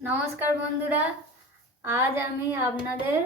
নমস্কার বন্ধুরা, আজ আমি আপনাদের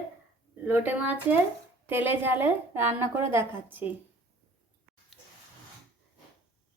লোটে মাছের তেলে ঝালে রান্না করে দেখাচ্ছি।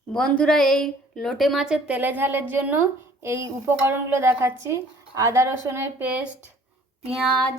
বন্ধুরা, এই লোটে মাছের তেলে ঝালের জন্য এই উপকরণগুলো দেখাচ্ছি। আদা রসুনের পেস্ট, পেঁয়াজ,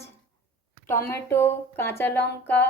টমেটো, কাঁচা লঙ্কা,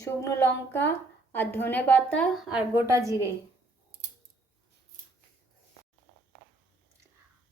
শুকনো লঙ্কা আর ধনে পাতা আর গোটা জিরে।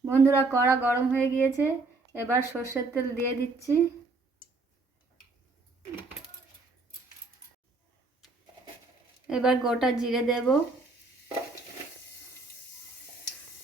বন্ধুরা, কড়া গরম হয়ে গিয়েছে। এবার সর্ষের তেল দিয়ে দিচ্ছি। এবার গোটা জিরে দেব।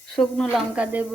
শুকনো লঙ্কা দেব।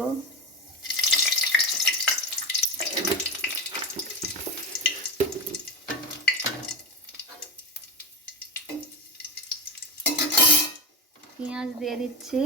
পেঁয়াজ দিয়ে দিচ্ছি।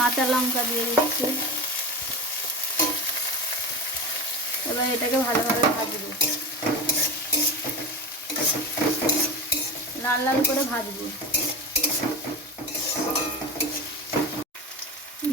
কাঁচা লঙ্কা দিয়ে দিচ্ছি। এবার এটাকে ভালোভাবে ভাজবো। লাল লাল করে ভাজবো।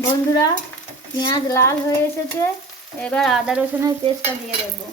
বন্ধুরা, পেঁয়াজ লাল হয়ে এসেছে। এবার আদা রসুনের পেস্টটা দিয়ে দেবো।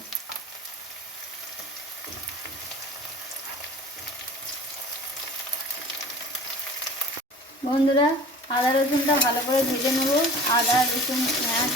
বন্ধুরা আদা রসুনটা ভালো করে ভেজে নেব। আদা, রসুন, পেঁয়াজ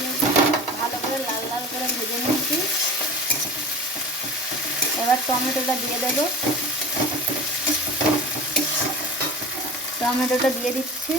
ভালো করে লাল লাল করে ভেজে নিয়েছি। এবার টমেটোটা দিয়ে দেবো। টমেটোটা দিয়ে দিচ্ছি।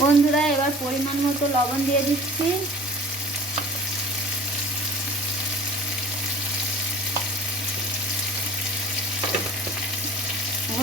বন্ধুরা, এবার পরিমাণ মতো লবণ দিয়ে দিচ্ছি।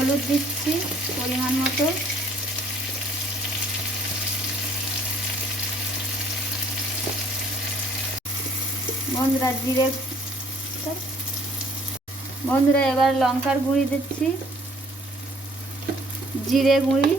হলুদ দিচ্ছি পরিমাণ মতো। বন্ধুরা জিরে বন্ধুরা এবার লঙ্কার গুঁড়ি দিচ্ছি। জিরে গুঁড়ি।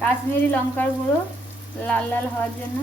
কাশ্মীরি লঙ্কার গুঁড়ো লাল লাল হওয়ার জন্য।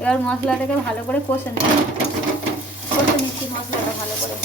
এবার মশলাটাকে ভালো করে কষে নেব কষে নিচ্ছি মশলাটা ভালো করে।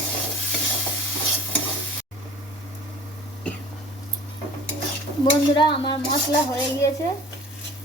বন্ধুরা, আমার মশলা হয়ে গিয়েছে।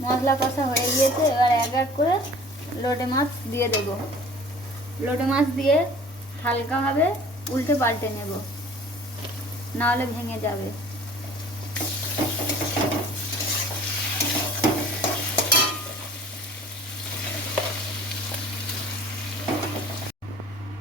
মশলা কষা হয়ে গিয়েছে। এবার এক এক করে লোটে মাছ দিয়ে দেবো। লোটে মাছ দিয়ে হালকাভাবে উল্টে পাল্টে নেব। নাহলে ভেঙে যাবে।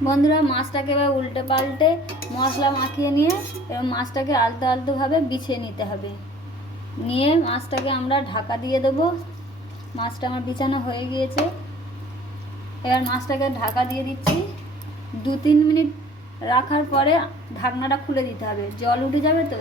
বন্ধুরা, মাছটাকে এবার উল্টে পাল্টে মশলা মাখিয়ে নিয়ে এবার মাছটাকে আলতো আলতোভাবে বিছিয়ে নিতে হবে। নিয়ে মাছটাকে আমরা ঢাকা দিয়ে দেবো। মাছটা আমার বিছানো হয়ে গিয়েছে। এবার মাছটাকে ঢাকা দিয়ে দিচ্ছি। দু তিন মিনিট রাখার পরে ঢাকনাটা খুলে দিতে হবে। জল উঠে যাবে তো,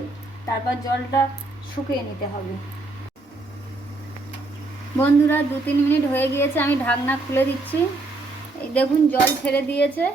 তারপর জলটা শুকিয়ে নিতে হবে। বন্ধুরা, দু তিন মিনিট হয়ে গিয়েছে, আমি ঢাকনা খুলে দিচ্ছি। এই দেখুন, জল ছেড়ে দিয়েছে।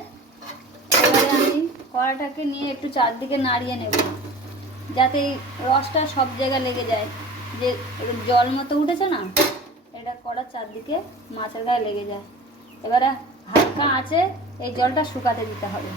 এবারে আমি কড়াটাকে নিয়ে একটু চারদিকে নাড়িয়ে নেব। যাতে রসটা সব জায়গায় লেগে যায়। যে জল মতো উঠেছে না, এটা কড়ার চারদিকে মাছের গায়ে লেগে যায়। এবারে হালকা আঁচে এই জলটা শুকাতে দিতে হবে।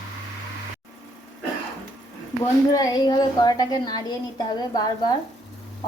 বন্ধুরা, এইভাবে কড়াটাকে নাড়িয়ে নিতে হবে বারবার।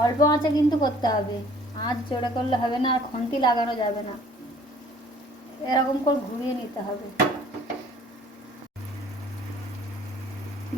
অল্প আঁচে কিন্তু করতে হবে। আঁচ জোরে করলে হবে না আর খন্তি লাগানো যাবে না। এরকম করে ঘুরিয়ে নিতে হবে।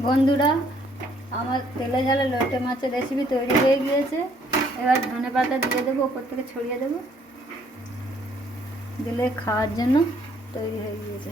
বন্ধুরা, আমার তেলে ঝালে লোটে মাছের রেসিপি তৈরি হয়ে গিয়েছে। এবার ধনে পাতা দিয়ে দেবো, ওপর থেকে ছড়িয়ে দেবো। দিলে খাওয়ার জন্য তৈরি হয়ে গিয়েছে।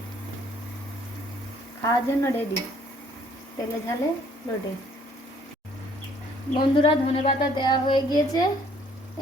খাওয়ার জন্য রেডি তেলে ঝালে লোটে। বন্ধুরা, ধনে পাতা দেওয়া হয়ে গিয়েছে।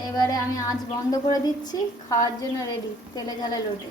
এবারে আমি আঁচ বন্ধ করে দিচ্ছি। খাওয়ার জন্য রেডি তেলে ঝালে লোটে।